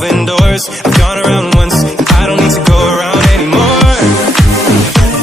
revolving doors. I've gone around once I don't need to go around anymore.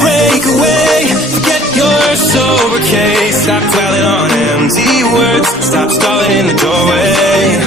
Break away Forget your sober case. Stop dwelling on empty words. Stop stalling in the doorway.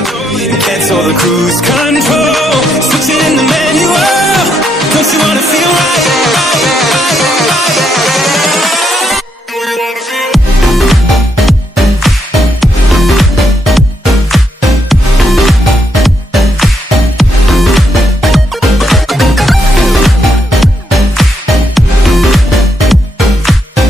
Cancel the cruise control. Switching the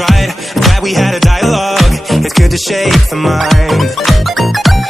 I'm tried Glad we had a dialogue. It's good to shake the mind.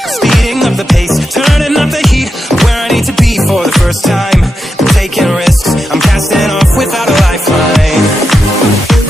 Speeding up the pace Turning up the heat. Where I need to be for the first time. I'm taking risks. I'm casting off without a lifeline.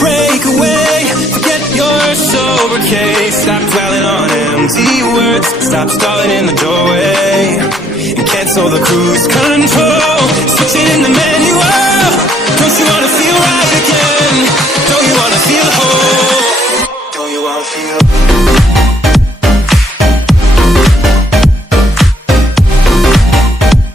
Break away Forget your sober case. Stop dwelling on empty words. Stop stalling in the doorway. And cancel the cruise control